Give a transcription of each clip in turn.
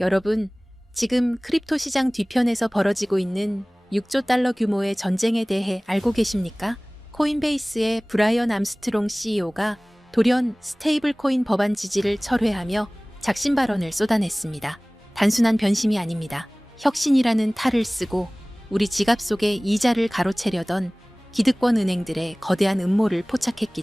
여러분, 지금 크립토 시장 뒤편에서 벌어지고 있는 6조 달러 규모의 전쟁에 대해 알고 계십니까? 코인베이스의 브라이언 암스트롱 CEO가 돌연 스테이블 코인 법안 지지를 철회하며 작심 발언을 쏟아냈습니다. 단순한 변심이 아닙니다. 혁신이라는 탈을 쓰고 우리 지갑 속에 이자를 가로채려던 기득권 은행들의 거대한 음모를 포착했기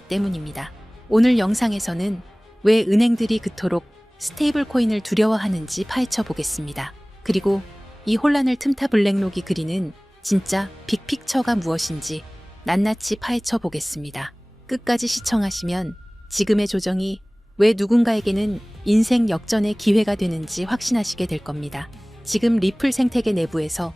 때문입니다. 오늘 영상에서는 왜 은행들이 그토록 스테이블 코인을 두려워하는지 파헤쳐 보겠습니다. 그리고 이 혼란을 틈타 블랙록이 그리는 진짜 빅픽처가 무엇인지 낱낱이 파헤쳐 보겠습니다. 끝까지 시청하시면 지금의 조정이 왜 누군가에게는 인생 역전의 기회가 되는지 확신하시게 될 겁니다. 지금 리플 생태계 내부에서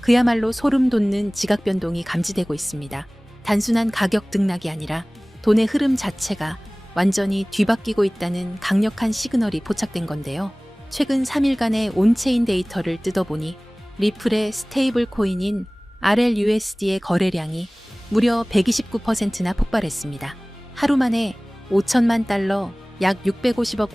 그야말로 소름 돋는 지각 변동이 감지되고 있습니다. 단순한 가격 등락이 아니라 돈의 흐름 자체가 완전히 뒤바뀌고 있다는 강력한 시그널이 포착된 건데요. 최근 3일간의 온체인 데이터를 뜯어보니 리플의 스테이블 코인인 RLUSD의 거래량이 무려 129%나 폭발했습니다. 하루 만에 5천만 달러, 약 650억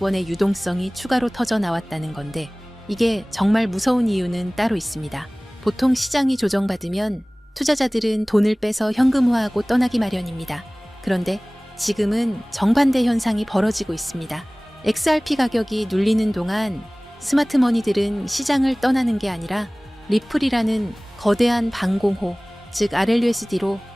원의 유동성이 추가로 터져 나왔다는 건데 이게 정말 무서운 이유는 따로 있습니다. 보통 시장이 조정받으면 투자자들은 돈을 빼서 현금화하고 떠나기 마련입니다. 그런데 지금은 정반대 현상이 벌어지고 있습니다. XRP 가격이 눌리는 동안 스마트 머니들은 시장을 떠나는 게 아니라 리플이라는 거대한 방공호, 즉 RLUSD로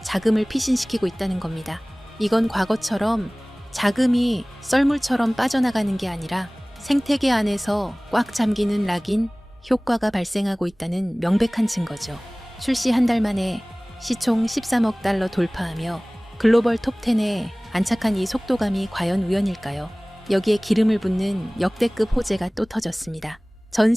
자금을 피신시키고 있다는 겁니다. 이건 과거처럼 자금이 썰물처럼 빠져나가는 게 아니라 생태계 안에서 꽉 잠기는 락인 효과가 발생하고 있다는 명백한 증거죠. 출시 한 달 만에 시총 13억 달러 돌파하며 글로벌 톱10에 안착한 이 속도감이 과연 우연일까요? 여기에 기름을 붓는 역대급 호재가 또 터졌습니다. 전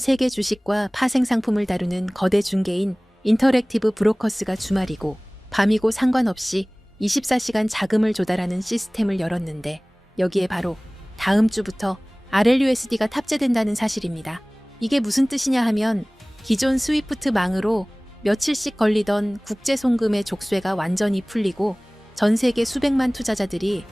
세계 주식과 파생 상품을 다루는 거대 중개인 인터랙티브 브로커스가 주말이고 밤이고 상관없이 24시간 자금을 조달하는 시스템을 열었는데 여기에 바로 다음 주부터 RLUSD가 탑재된다는 사실입니다. 이게 무슨 뜻이냐 하면 기존 스위프트 망으로 며칠씩 걸리던 국제 송금의 족쇄가 완전히 풀리고 전 세계 수백만 투자자들이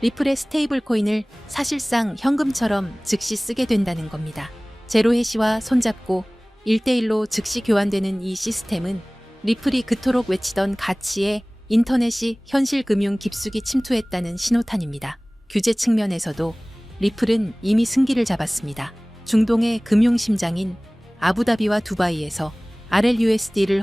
리플의 스테이블 코인을 사실상 현금처럼 즉시 쓰게 된다는 겁니다. 제로 해시와 손잡고 1대1로 즉시 교환되는 이 시스템은 리플이 그토록 외치던 가치에 인터넷이 현실 금융 깊숙이 침투했다는 신호탄입니다. 규제 측면에서도 리플은 이미 승기를 잡았습니다. 중동의 금융 심장인 아부다비와 두바이에서 RLUSD를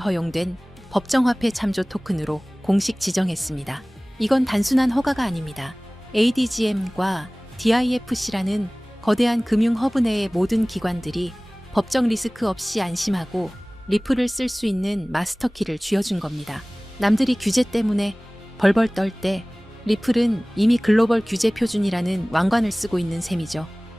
허용된 법정화폐 참조 토큰으로 공식 지정했습니다. 이건 단순한 허가가 아닙니다. ADGM과 DIFC라는 거대한 금융 허브 내의 모든 기관들이 법정 리스크 없이 안심하고 리플을 쓸 수 있는 마스터키를 쥐어준 겁니다. 남들이 규제 때문에 벌벌 떨 때 리플은 이미 글로벌 규제 표준이라는 왕관을 쓰고 있는 셈이죠.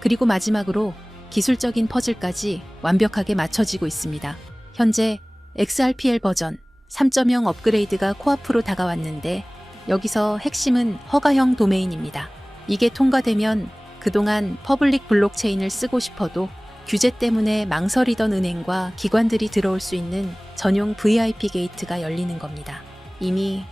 그리고 마지막으로 기술적인 퍼즐까지 완벽하게 맞춰지고 있습니다. 현재 XRPL 버전 3.0 업그레이드가 코앞으로 다가왔는데 여기서 핵심은 허가형 도메인입니다. 이게 통과되면 그동안 퍼블릭 블록체인을 쓰고 싶어도 규제 때문에 망설이던 은행과 기관들이 들어올 수 있는 전용 VIP 게이트가 열리는 겁니다. 이미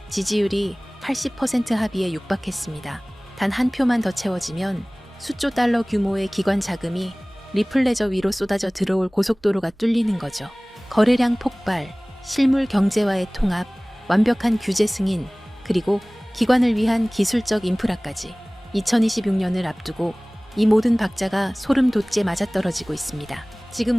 지지율이 80% 합의에 육박했습니다. 단 한 표만 더 채워지면 수조 달러 규모의 기관 자금이 리플레저 위로 쏟아져 들어올 고속도로가 뚫리는 거죠. 거래량 폭발, 실물 경제와의 통합, 완벽한 규제 승인, 그리고 기관을 위한 기술적 인프라까지 2026년을 앞두고 이 모든 박자가 소름 돋게 맞아떨어지고 있습니다. 지금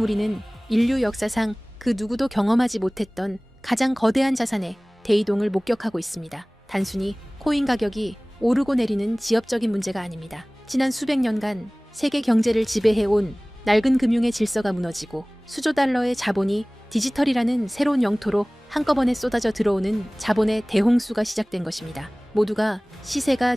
우리는 인류 역사상 그 누구도 경험하지 못했던 가장 거대한 자산의 대이동을 목격하고 있습니다. 단순히 코인 가격이 오르고 내리는 지엽적인 문제가 아닙니다. 지난 수백 년간 세계 경제를 지배해온 낡은 금융의 질서가 무너지고 수조 달러의 자본이 디지털이라는 새로운 영토로 한꺼번에 쏟아져 들어오는 자본의 대홍수가 시작된 것입니다. 모두가 시세가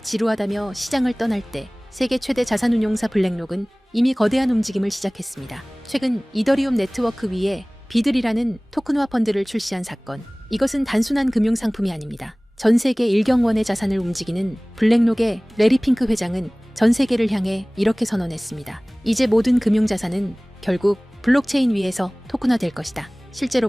지루하다며 시장을 떠날 때 세계 최대 자산운용사 블랙록은 이미 거대한 움직임을 시작했습니다. 최근 이더리움 네트워크 위에 비들이라는 토큰화 펀드를 출시한 사건. 이것은 단순한 금융 상품이 아닙니다. 전 세계 일경원의 자산을 움직이는 블랙록의 레리 핑크 회장은 전 세계를 향해 이렇게 선언했습니다. 이제 모든 금융 자산은 결국 블록체인 위에서 토큰화될 것이다. 실제로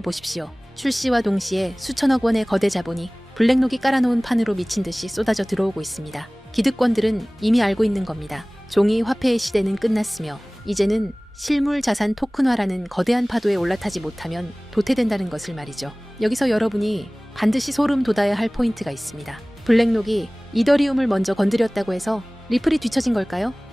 보십시오. 출시와 동시에 수천억 원의 거대 자본이 블랙록이 깔아놓은 판으로 미친 듯이 쏟아져 들어오고 있습니다. 기득권들은 이미 알고 있는 겁니다. 종이 화폐의 시대는 끝났으며 이제는 실물 자산 토큰화라는 거대한 파도에 올라타지 못하면 도태된다는 것을 말이죠. 여기서 여러분이 반드시 소름 돋아야 할 포인트가 있습니다. 블랙록이 이더리움을 먼저 건드렸다고 해서 리플이 뒤처진 걸까요?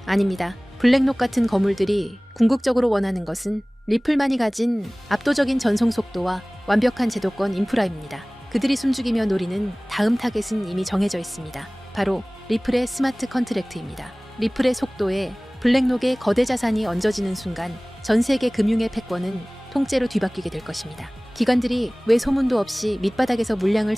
아닙니다. 블랙록 같은 거물들이 궁극적으로 원하는 것은 리플만이 가진 압도적인 전송 속도와 완벽한 제도권 인프라입니다. 그들이 숨죽이며 노리는 다음 타겟은 이미 정해져 있습니다. 바로 리플의 스마트 컨트랙트입니다. 리플의 속도에 블랙록의 거대 자산이 얹어지는 순간 전 세계 금융의 패권은 통째로 뒤바뀌게 될 것입니다. 기관들이 왜 소문도 없이 밑바닥에서 물량을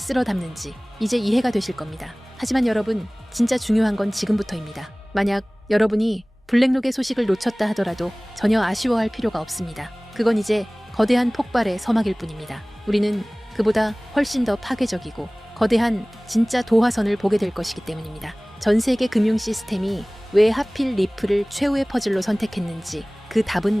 쓸어 담는지 이제 이해가 되실 겁니다. 하지만 여러분, 진짜 중요한 건 지금부터입니다. 만약 여러분이 블랙록의 소식을 놓쳤다 하더라도 전혀 아쉬워할 필요가 없습니다. 그건 이제 거대한 폭발의 서막일 뿐입니다. 우리는 그보다 훨씬 더 파괴적이고 거대한 진짜 도화선을 보게 될 것이기 때문입니다. 전 세계 금융 시스템이 왜 하필 리플을 최후의 퍼즐로 선택했는지 그 답은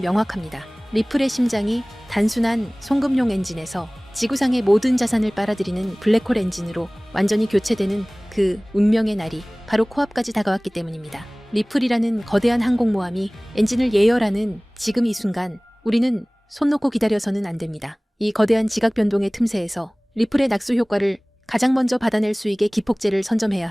명확합니다. 리플의 심장이 단순한 송금용 엔진에서 지구상의 모든 자산을 빨아들이는 블랙홀 엔진으로 완전히 교체되는 그 운명의 날이 바로 코앞까지 다가왔기 때문입니다. 리플이라는 거대한 항공모함이 엔진을 예열하는 지금 이 순간 우리는 손 놓고 기다려서는 안 됩니다. 이 거대한 지각 변동의 틈새에서 리플의 낙수 효과를 가장 먼저 받아낼 수 있게 기폭제를 선점해야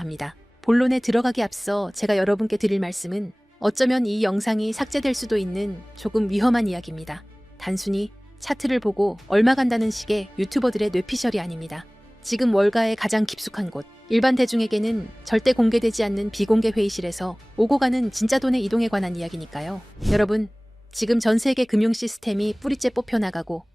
합니다. 본론에 들어가기 앞서 제가 여러분께 드릴 말씀은 어쩌면 이 영상이 삭제될 수도 있는 조금 위험한 이야기입니다. 단순히 차트를 보고 얼마 간다는 식의 유튜버들의 뇌피셜이 아닙니다. 지금 월가의 가장 깊숙한 곳, 일반 대중에게는 절대 공개되지 않는 비공개 회의실에서 오고 가는 진짜 돈의 이동에 관한 이야기니까요. 여러분, 지금 전 세계 금융 시스템이 뿌리째 뽑혀나가고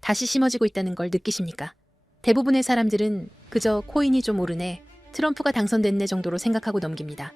다시 심어지고 있다는 걸 느끼십니까? 대부분의 사람들은 그저 코인이 좀 오르네, 트럼프가 당선됐네 정도로 생각하고 넘깁니다.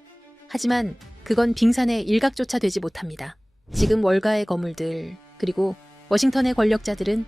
하지만 그건 빙산의 일각조차 되지 못합니다. 지금 월가의 거물들, 그리고 워싱턴의 권력자들은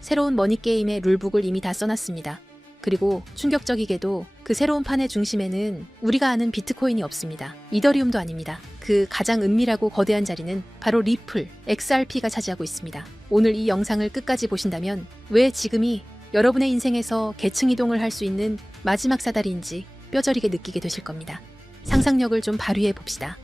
새로운 머니게임의 룰북을 이미 다 써놨습니다. 그리고 충격적이게도 그 새로운 판의 중심에는 우리가 아는 비트코인이 없습니다. 이더리움도 아닙니다. 그 가장 은밀하고 거대한 자리는 바로 리플, XRP가 차지하고 있습니다. 오늘 이 영상을 끝까지 보신다면 왜 지금이 여러분의 인생에서 계층 이동을 할 수 있는 마지막 사다리인지 뼈저리게 느끼게 되실 겁니다. 상상력을 좀 발휘해 봅시다.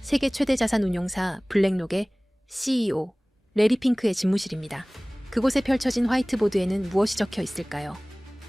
세계 최대 자산 운용사 블랙록의 CEO 레리 핑크의 집무실입니다. 그곳에 펼쳐진 화이트보드에는 무엇이 적혀 있을까요?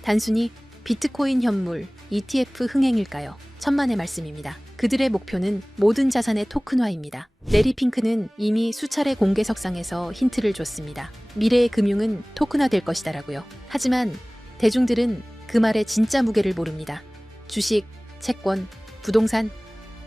단순히 비트코인 현물, ETF 흥행일까요? 천만의 말씀입니다. 그들의 목표는 모든 자산의 토큰화입니다. 레리 핑크는 이미 수차례 공개석상에서 힌트를 줬습니다. 미래의 금융은 토큰화 될 것이다라고요. 하지만 대중들은 그 말의 진짜 무게를 모릅니다. 주식, 채권, 부동산,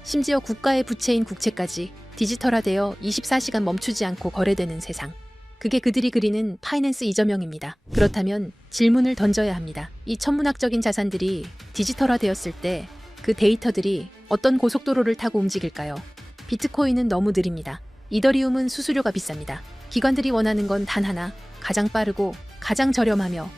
심지어 국가의 부채인 국채까지 디지털화되어 24시간 멈추지 않고 거래되는 세상. 그게 그들이 그리는 파이낸스 이저명입니다. 그렇다면 질문을 던져야 합니다. 이 천문학적인 자산들이 디지털화되었을 때 그 데이터들이 어떤 고속도로를 타고 움직일까요? 비트코인은 너무 느립니다. 이더리움은 수수료가 비쌉니다. 기관들이 원하는 건 단 하나, 가장 빠르고 가장 저렴하며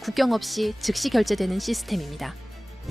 국경 없이 즉시 결제되는 시스템입니다.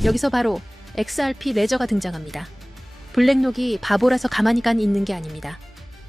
여기서 바로 XRP 레저가 등장합니다. 블랙록이 바보라서 가만히 간 있는 게 아닙니다.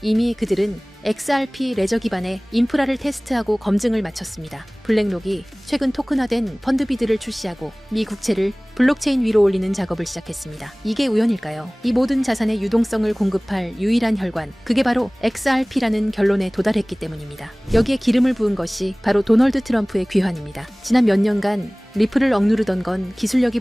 이미 그들은 XRP 레저 기반의 인프라를 테스트하고 검증을 마쳤습니다. 블랙록이 최근 토큰화된 펀드비드를 출시하고 미 국채를 블록체인 위로 올리는 작업을 시작했습니다. 이게 우연일까요? 이 모든 자산의 유동성을 공급할 유일한 혈관, 그게 바로 XRP라는 결론에 도달했기 때문입니다. 여기에 기름을 부은 것이 바로 도널드 트럼프의 귀환입니다. 지난 몇 년간 리플을 억누르던 건 기술력이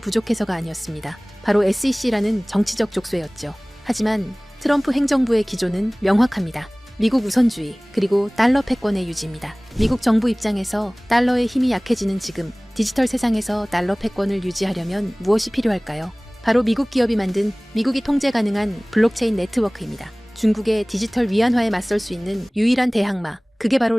부족해서가 아니었습니다. 바로 SEC라는 정치적 족쇄였죠. 하지만 트럼프 행정부의 기조는 명확합니다. 미국 우선주의, 그리고 달러 패권의 유지입니다. 미국 정부 입장에서 달러의 힘이 약해지는 지금 디지털 세상에서 달러 패권을 유지하려면 무엇이 필요할까요? 바로 미국 기업이 만든 미국이 통제 가능한 블록체인 네트워크입니다. 중국의 디지털 위안화에 맞설 수 있는 유일한 대항마, 그게 바로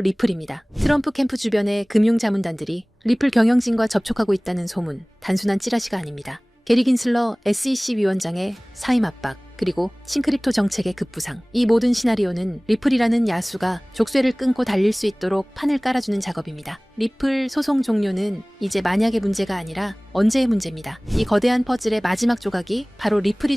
리플입니다. 트럼프 캠프 주변의 금융 자문단들이 리플 경영진과 접촉하고 있다는 소문, 단순한 찌라시가 아닙니다. 게리 긴슬러 SEC 위원장의 사임 압박, 그리고 싱크립토 정책의 급부상. 이 모든 시나리오는 리플이라는 야수가 족쇄를 끊고 달릴 수 있도록 판을 깔아주는 작업입니다. 리플 소송 종료는 이제 만약의 문제가 아니라 언제의 문제입니다. 이 거대한 퍼즐의 마지막 조각이 바로 리플이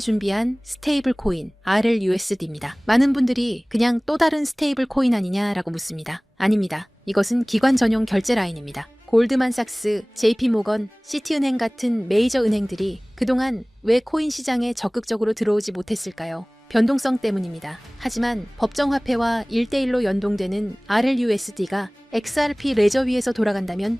준비한 스테이블 코인 RLUSD입니다. 많은 분들이 그냥 또 다른 스테이블 코인 아니냐라고 묻습니다. 아닙니다. 이것은 기관 전용 결제 라인입니다. 골드만삭스, JP모건, 시티은행 같은 메이저 은행들이 그동안 왜 코인 시장에 적극적으로 들어오지 못했을까요? 변동성 때문입니다. 하지만 법정화폐와 1대1로 연동되는 RLUSD가 XRP 레저 위에서 돌아간다면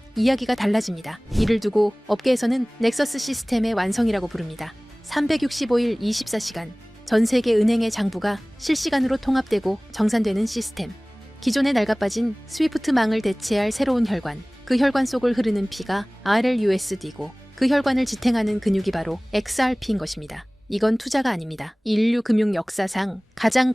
이야기가 달라집니다. 이를 두고 업계에서는 넥서스 시스템의 완성이라고 부릅니다. 365일 24시간 전 세계 은행의 장부가 실시간으로 통합되고 정산되는 시스템. 기존에 낡아빠진 스위프트망을 대체할 새로운 혈관. 그 혈관 속을 흐르는 피가 RLUSD고 그 혈관을 지탱하는 근육이 바로 XRP인 것입니다. 이건 투자가 아닙니다. 인류 금융 역사상 가장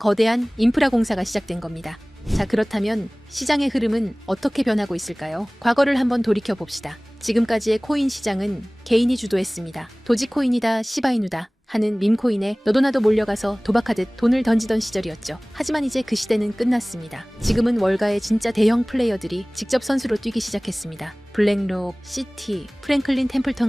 거대한 인프라 공사가 시작된 겁니다. 자, 그렇다면 시장의 흐름은 어떻게 변하고 있을까요? 과거를 한번 돌이켜 봅시다. 지금까지의 코인 시장은 개인이 주도했습니다. 도지코인이다, 시바이누다 하는 밈코인에 너도 나도 몰려가서 도박하듯 돈을 던지던 시절이었죠. 하지만 이제 그 시대는 끝났습니다. 지금은 월가의 진짜 대형 플레이어들이 직접 선수로 뛰기 시작했습니다. 블랙록, 시티, 프랭클린 템플턴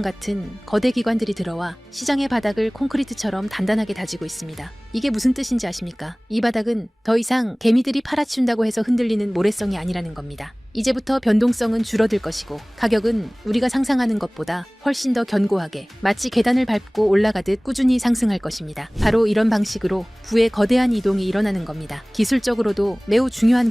같은 거대 기관들이 들어와 시장의 바닥을 콘크리트처럼 단단하게 다지고 있습니다. 이게 무슨 뜻인지 아십니까? 이 바닥은 더 이상 개미들이 팔아치운다고 해서 흔들리는 모래성이 아니라는 겁니다. 이제부터 변동성은 줄어들 것이고 가격은 우리가 상상하는 것보다 훨씬 더 견고하게 마치 계단을 밟고 올라가듯 꾸준히 상승할 것입니다. 바로 이런 방식으로 부의 거대한 이동이 일어나는 겁니다. 기술적으로도 매우 중요한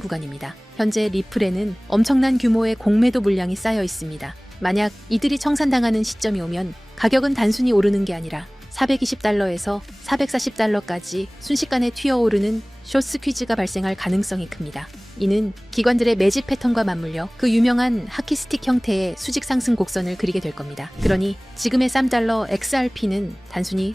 구간입니다. 현재 리플에는 엄청난 규모의 공매도 물량이 쌓여 있습니다. 만약 이들이 청산당하는 시점이 오면 가격은 단순히 오르는 게 아니라 420달러에서 440달러까지 순식간에 튀어오르는 쇼스 퀴즈가 발생할 가능성이 큽니다. 이는 기관들의 매집 패턴과 맞물려 그 유명한 하키스틱 형태의 수직 상승 곡선을 그리게 될 겁니다. 그러니 지금의 쌈달러 XRP는 단순히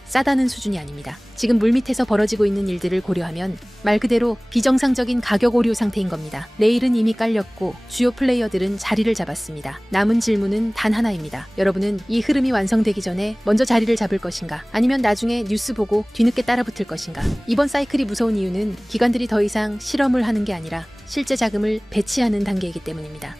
싸다는 수준이 아닙니다. 지금 물밑에서 벌어지고 있는 일들을 고려하면 말 그대로 비정상적인 가격 오류 상태인 겁니다. 레일은 이미 깔렸고 주요 플레이어들은 자리를 잡았습니다. 남은 질문은 단 하나입니다. 여러분은 이 흐름이 완성되기 전에 먼저 자리를 잡을 것인가? 아니면 나중에 뉴스 보고 뒤늦게 따라붙을 것인가? 이번 사이클이 무서운 이유는 기관들이 더 이상 실험을 하는 게 아니라 실제 자금을 배치하는 단계이기 때문입니다.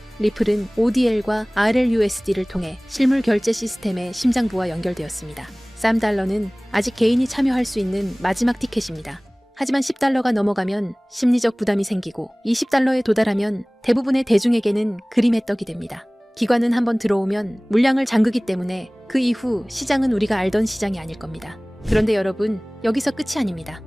리플은 ODL과 RLUSD를 통해 실물 결제 시스템의 심장부와 연결되었습니다. 쌈달러는 아직 개인이 참여할 수 있는 마지막 티켓입니다. 하지만 10달러가 넘어가면 심리적 부담이 생기고 20달러에 도달하면 대부분의 대중에게는 그림의 떡이 됩니다. 기관은 한번 들어오면 물량을 잠그기 때문에 그 이후 시장은 우리가 알던 시장이 아닐 겁니다. 그런데 여러분, 여기서 끝이 아닙니다.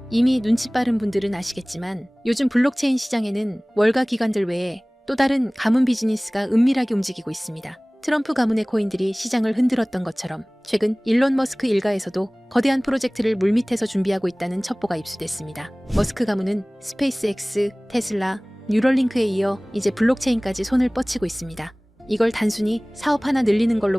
이미 눈치 빠른 분들은 아시겠지만 요즘 블록체인 시장에는 월가 기관들 외에 또 다른 가문 비즈니스가 은밀하게 움직이고 있습니다. 트럼프 가문의 코인들이 시장을 흔들었던 것처럼 최근 일론 머스크 일가에서도 거대한 프로젝트를 물밑에서 준비하고 있다는 첩보가 입수됐습니다. 머스크 가문은 스페이스X, 테슬라, 뉴럴링크에 이어 이제 블록체인까지 손을 뻗치고 있습니다. 이걸 단순히 사업 하나 늘리는 걸로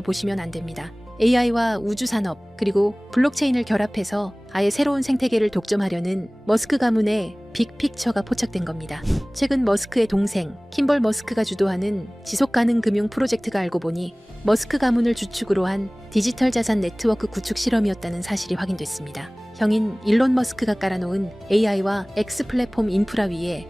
보시면 안 됩니다. AI와 우주 산업 그리고 블록체인을 결합해서 아예 새로운 생태계를 독점하려는 머스크 가문의 빅픽처가 포착된 겁니다. 최근 머스크의 동생 킴벌 머스크가 주도하는 지속 가능 금융 프로젝트가 알고 보니 머스크 가문을 주축으로 한 디지털 자산 네트워크 구축 실험이었다는 사실이 확인됐습니다. 형인 일론 머스크가 깔아놓은 AI와 X 플랫폼 인프라 위에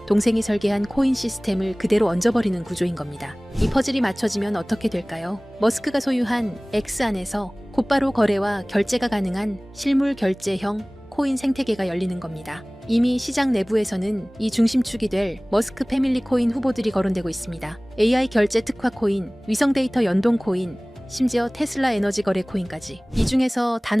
동생이 설계한 코인 시스템을 그대로 얹어버리는 구조인 겁니다. 이 퍼즐이 맞춰지면 어떻게 될까요? 머스크가 소유한 X 안에서 곧바로 거래와 결제가 가능한 실물 결제형 코인 생태계가 열리는 겁니다. 이미 시장 내부에서는 이 중심축이 될 머스크 패밀리 코인 후보들이 거론되고 있습니다. AI 결제 특화 코인, 위성 데이터 연동 코인, 심지어 테슬라 에너지 거래 코인까지. 이 중에서 단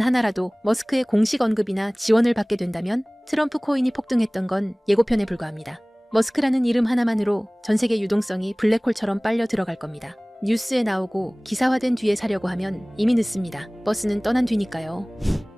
하나라도 머스크의 공식 언급이나 지원을 받게 된다면 트럼프 코인이 폭등했던 건 예고편에 불과합니다. 머스크라는 이름 하나만으로 전 세계 유동성이 블랙홀처럼 빨려 들어갈 겁니다. 뉴스에 나오고 기사화된 뒤에 사려고 하면 이미 늦습니다. 버스는 떠난 뒤니까요.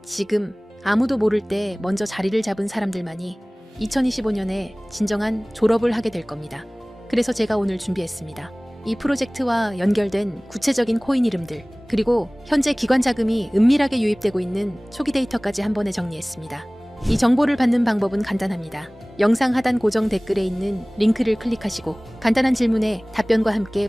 지금 아무도 모를 때 먼저 자리를 잡은 사람들만이 2025년에 진정한 졸업을 하게 될 겁니다. 그래서 제가 오늘 준비했습니다. 이 프로젝트와 연결된 구체적인 코인 이름들, 그리고 현재 기관 자금이 은밀하게 유입되고 있는 초기 데이터까지 한 번에 정리했습니다. 이 정보를 받는 방법은 간단합니다. 영상 하단 고정 댓글에 있는 링크를 클릭하시고 간단한 질문에 답변과 함께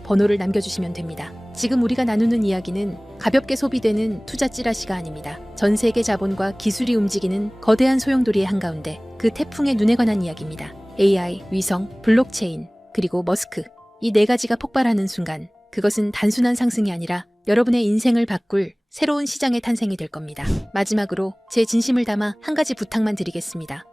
번호를 남겨주시면 됩니다. 지금 우리가 나누는 이야기는 가볍게 소비되는 투자 찌라시가 아닙니다. 전 세계 자본과 기술이 움직이는 거대한 소용돌이의 한가운데 그 태풍의 눈에 관한 이야기입니다. AI, 위성, 블록체인, 그리고 머스크. 이 네 가지가 폭발하는 순간 그것은 단순한 상승이 아니라 여러분의 인생을 바꿀 새로운 시장의 탄생이 될 겁니다. 마지막으로 제 진심을 담아 한 가지 부탁만 드리겠습니다.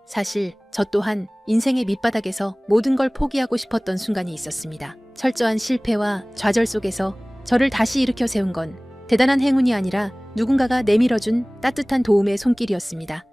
사실 저 또한 인생의 밑바닥에서 모든 걸 포기하고 싶었던 순간이 있었습니다. 철저한 실패와 좌절 속에서 저를 다시 일으켜 세운 건 대단한 행운이 아니라 누군가가 내밀어준 따뜻한 도움의 손길이었습니다.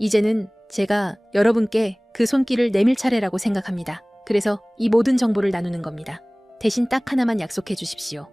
이제는 제가 여러분께 그 손길을 내밀 차례라고 생각합니다. 그래서 이 모든 정보를 나누는 겁니다. 대신 딱 하나만 약속해 주십시오.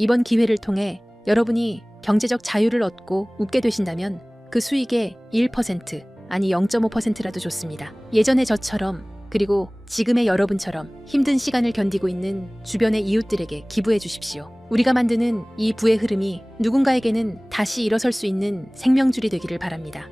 이번 기회를 통해 여러분이 경제적 자유를 얻고 웃게 되신다면 그 수익의 1% 아니 0.5%라도 좋습니다. 예전의 저처럼 그리고 지금의 여러분처럼 힘든 시간을 견디고 있는 주변의 이웃들에게 기부해 주십시오. 우리가 만드는 이 부의 흐름이 누군가에게는 다시 일어설 수 있는 생명줄이 되기를 바랍니다.